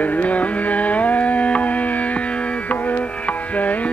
Sayonara, sayonara.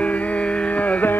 Wow.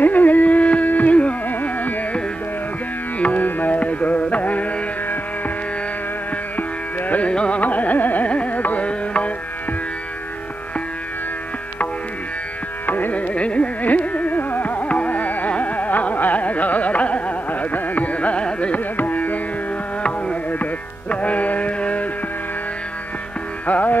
I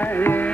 Thank you.